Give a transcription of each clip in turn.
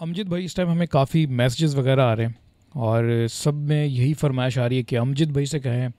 अमजद भाई, इस टाइम हमें काफ़ी मैसेजेस वगैरह आ रहे हैं और सब में यही फरमाइश आ रही है कि अमजद भाई से कहें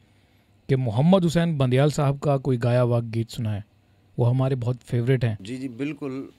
कि मोहम्मद हुसैन बंदियाल साहब का कोई गाया हुआ गीत सुनाए। वो हमारे बहुत फेवरेट हैं। जी जी, बिल्कुल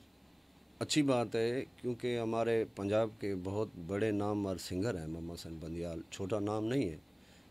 अच्छी बात है, क्योंकि हमारे पंजाब के बहुत बड़े नाम और सिंगर हैं मोहम्मद हुसैन बंदियाल। छोटा नाम नहीं है,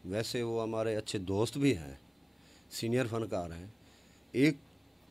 वैसे वो हमारे अच्छे दोस्त भी हैं सीनियर फनकार हैं। एक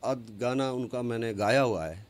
अद गाना उनका मैंने गाया हुआ है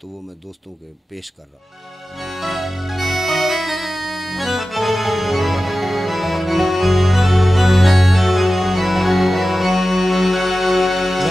तो वो मैं दोस्तों के पेश कर रहा हूँ।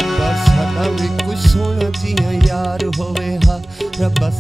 ਰੱਬਾ ਸਾਡਾ ਵੀ ਕੋਈ ਸੋਹਣਾ ਜੀਆਂ ਯਾਰ ਹੋਵੇ ਹਾ।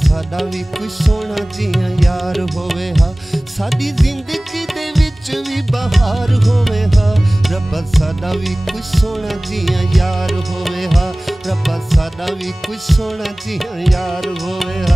ਸਾਡਾ ਵੀ ਕੋਈ ਸੋਹਣਾ ਜੀਆਂ ਯਾਰ ਹੋਵੇ ਹਾ। ਸਾਡੀ ਜ਼ਿੰਦਗੀ ਦੇ ਵਿੱਚ ਵੀ ਬਹਾਰ ਹੋਵੇ ਹਾ। ਰੱਬਾ ਸਾਡਾ ਵੀ ਕੋਈ ਸੋਹਣਾ ਜੀਆਂ ਯਾਰ ਹੋਵੇ ਹਾ। ਰੱਬਾ ਸਾਡਾ ਵੀ ਕੋਈ ਸੋਹਣਾ ਜੀਆਂ ਯਾਰ ਹੋਵੇ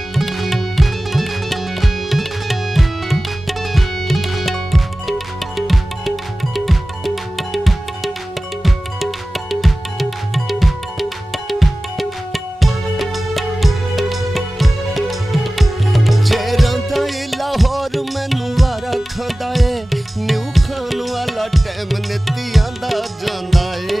ਵਾਲਾ ਟਾਈਮ ਨਿੱਤੀ ਆਂਦਾ ਜਾਂਦਾ ਏ।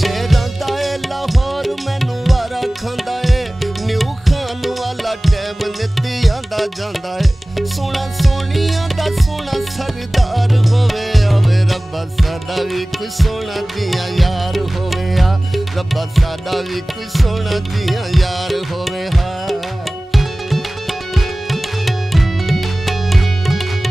ਚਿਹਰਾਂ ਏ ਲਾਹੌਰ ਮੈਨੂੰ ਵਾਰਾ ਖਾਂਦਾ ਏ। ਨਿਊ ਖਾਨ ਵਾਲਾ ਟਾਈਮ ਨਿੱਤੀ ਆਂਦਾ ਜਾਂਦਾ ਏ। ਸੋਹਣਾ ਸੋਹਣੀਆਂ ਦਾ ਸੋਹਣਾ ਸਰਦਾਰ ਹੋਵੇ ਆਵੇ, ਰੱਬਾ ਸਾਡਾ ਵੀ ਕੋਈ ਸੋਹਣਾ ਦੀਆਂ ਯਾਰ ਹੋਵੇ ਆ। ਰੱਬਾ ਸਾਡਾ ਵੀ ਕੋਈ ਸੋਹਣਾ ਦੀਆਂ ਯਾਰ ਹੋਵੇ, ਹਾਂ।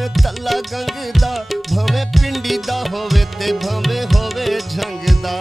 ਭਾਵੇਂ ਤੱਲਾ ਗੰਗ ਦਾ ਭਾਵੇਂ ਪਿੰਡੀ ਦਾ ਹੋਵੇ ਤੇ ਭਾਵੇਂ ਹੋਵੇ ਝੰਗ ਦਾ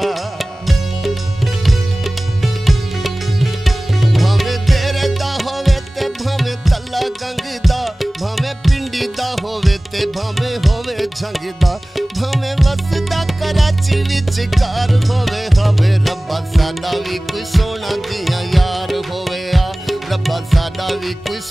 ਭਾਵੇਂ ਤੇਰੇ ਦਾ ਹੋਵੇ ਤੇ ਭਾਵੇਂ ਤੱਲਾ ਗੰਗ ਦਾ ਭਾਵੇਂ ਪਿੰਡੀ ਦਾ ਹੋਵੇ ਤੇ ਭਾਵੇਂ ਹੋਵੇ ਝੰਗ ਦਾ ਭਾਵੇਂ ਵਸਦਾ ਕਰਾਚੀ ਵਿੱਚ ਘਰ ਹੋਵੇ ਹੋਵੇ ਰੱਬਾ ਸਾਡਾ ਵੀ ਕੋਈ ਸੋਹਣਾ ਦੀਆਂ ਯਾਰ ਹੋਵੇ ਆ। ਰੱਬਾ ਸਾਡਾ ਵੀ ਕੋਈ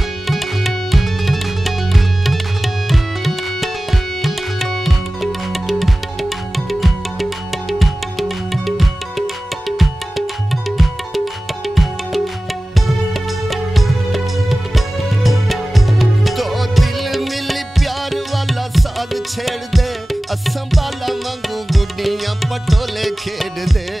ਛੇੜਦੇ ਅਸਾਂ ਗੁੱਡੀਆਂ ਪਟੋਲੇ ਖੇਡਦੇ।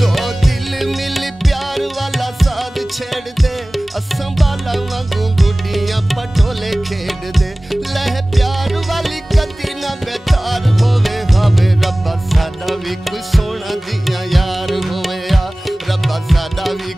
ਦੋ ਦਿਲ ਮਿਲ ਪਿਆਰ ਵਾਲਾ ਸਾਦ ਛੇੜਦੇ। ਅਸਾਂ ਬਾਲਾ ਵਾਂਗੂ ਗੁੱਡੀਆਂ ਪਟੋਲੇ ਖੇਡਦੇ। ਲਹਿ ਪਿਆਰ ਵਾਲੀ ਕਦੀ ਨਾ ਬੇਤਾਰ ਹੋਵੇ। ਹਾਵੇ ਰੱਬਾ, ਸਾਡਾ ਵੀ ਕੋਈ ਸੋਹਣਾ ਦੀਆਂ ਯਾਰ ਹੋਵੇ। ਆ ਰੱਬਾ, ਸਾਡਾ ਵੀ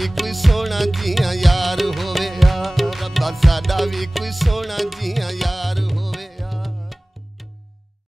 ਵੀ ਕੋਈ ਸੋਹਣਾ ਜੀਆਂ ਯਾਰ ਹੋਵੇ। ਆ ਰੱਬਾ ਸਾਡਾ ਵੀ ਕੋਈ ਸੋਹਣਾ ਜੀਆਂ ਯਾਰ